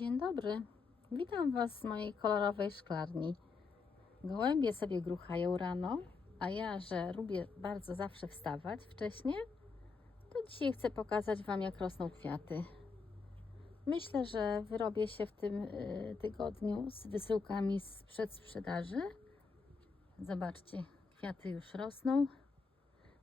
Dzień dobry. Witam Was z mojej kolorowej szklarni. Gołębie sobie gruchają rano, a ja, że lubię bardzo zawsze wstawać wcześnie, to dzisiaj chcę pokazać Wam, jak rosną kwiaty. Myślę, że wyrobię się w tym y, tygodniu z wysyłkami z przedsprzedaży. Zobaczcie, kwiaty już rosną,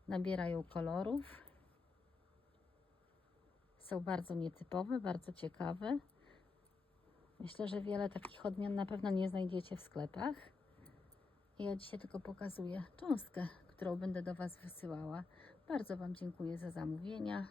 nabierają kolorów. Są bardzo nietypowe, bardzo ciekawe. Myślę, że wiele takich odmian na pewno nie znajdziecie w sklepach. Ja dzisiaj tylko pokazuję cząstkę, którą będę do Was wysyłała. Bardzo Wam dziękuję za zamówienia,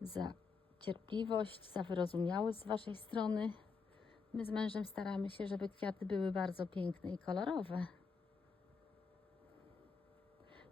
za cierpliwość, za wyrozumiałość z Waszej strony. My z mężem staramy się, żeby kwiaty były bardzo piękne i kolorowe.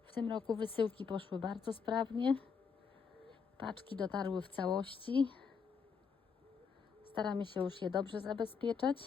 W tym roku wysyłki poszły bardzo sprawnie. Paczki dotarły w całości. Staramy się już je dobrze zabezpieczać.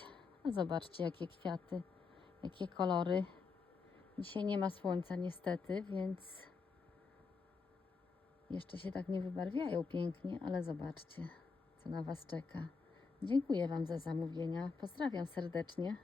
A zobaczcie, jakie kwiaty, jakie kolory. Dzisiaj nie ma słońca niestety, więc jeszcze się tak nie wybarwiają pięknie, ale zobaczcie, co na Was czeka. Dziękuję Wam za zamówienia. Pozdrawiam serdecznie.